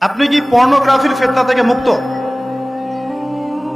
আপনি কি পর্নোগ্রাফির ফেতনা থেকে মুক্ত?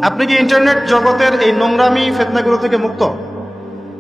আপনি কি ইন্টারনেট জগতের এই নোংরামি ফেতনাগুলো থেকে মুক্ত?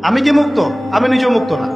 আমি কি মুক্ত? আমি নিজেও মুক্ত না।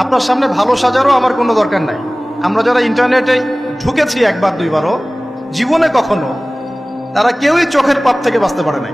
আপনার সামনে ভালো সাজারও আমার কোনো দরকার নাই। আমরা যারা ইন্টারনেটে ঢুকেছি একবার, দুইবারও, জীবনে কখনো, তারা কেউই চোখের পাপ থেকে বাঁচতে পারে নাই।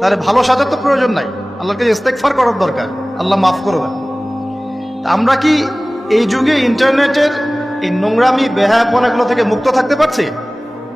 তাহলে ভালো সাজার তো প্রয়োজন নাই। আল্লাহকে ইস্তেকফার করার দরকার। আল্লাহ মাফ করবেন আমরা কি এই যুগে ইন্টারনেটের এই নোংরামি, বেহায়াপনাগুলো থেকে মুক্ত থাকতে পারছি?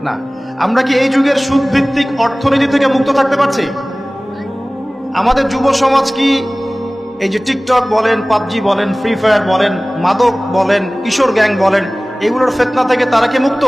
না। আমরা কি এই যুগের সুদভিত্তিক অর্থনীতি থেকে মুক্ত থাকতে পারছি? আমাদের যুব সমাজ কি এই যে টিকটক বলেন, পাবজি বলেন, ফ্রি ফায়ার বলেন, মাদক বলেন, কিশোর গ্যাং বলেন, এগুলোর ফেতনা থেকে তারা কি মুক্ত?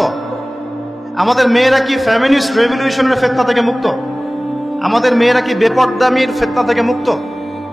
আমাদের মেয়েরা কি ফ্যামিলিস্ট রেভলিউশনের ফেতনা থেকে মুক্ত? আমাদের মেয়েরা কি বেপরদামির ফেতনা থেকে মুক্ত?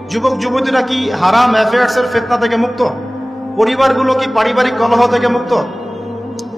যুবক যুবতীরা কি হারাম অ্যাফেয়ার্সের ফেতনা থেকে মুক্ত? পরিবারগুলো কি পারিবারিক কলহ থেকে মুক্ত?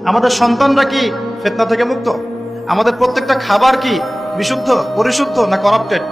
আমাদের সন্তানরা কি ফেতনা থেকে মুক্ত? আমাদের প্রত্যেকটা খাবার কি বিশুদ্ধ, পরিশুদ্ধ না করাপ্টেড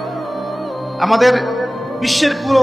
আমাদের বিশ্বের পুরো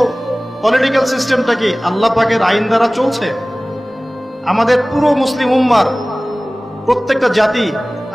পলিটিক্যাল সিস্টেমটা কি আল্লাহ পাকের আইন দ্বারা চলছে? আমাদের পুরো মুসলিম উম্মার প্রত্যেকটা জাতি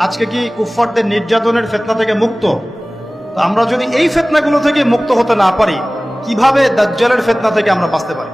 আজকে কি কুফফারদের নির্যাতনের ফেতনা থেকে মুক্ত? তো আমরা যদি এই ফেতনাগুলো থেকে মুক্ত হতে না পারি, কীভাবে দাজ্জালের ফেতনা থেকে আমরা বাঁচতে পারি?